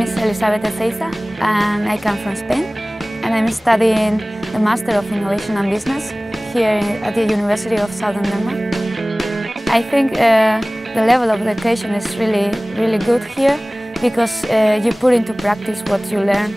Elizabeth Ezeiza and I come from Spain and I'm studying the Master of Innovation and Business here at the University of Southern Denmark. I think uh, the level of education is really, really good here because uh, you put into practice what you learn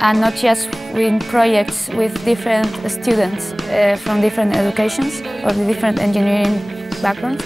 and not just in projects with different students uh, from different educations or different engineering backgrounds,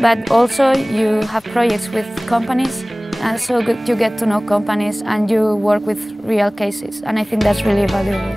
but also you have projects with companies and so you get to know companies and you work with real cases and I think that's really valuable.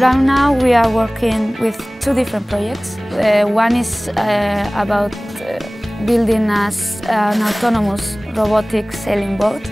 Right now we are working with two different projects. Uh, one is uh, about uh, building as an autonomous robotic sailing boat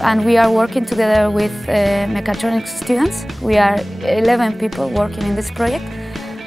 and we are working together with uh, mechatronics students. We are 11 people working in this project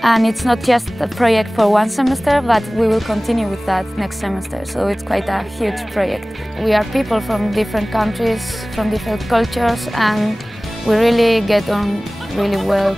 and it's not just a project for one semester but we will continue with that next semester so it's quite a huge project. We are people from different countries, from different cultures and we really get on really well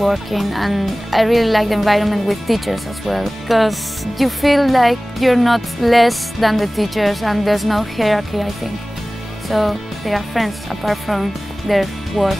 working and I really like the environment with teachers as well because you feel like you're not less than the teachers and there's no hierarchy I think. So they are friends apart from their work.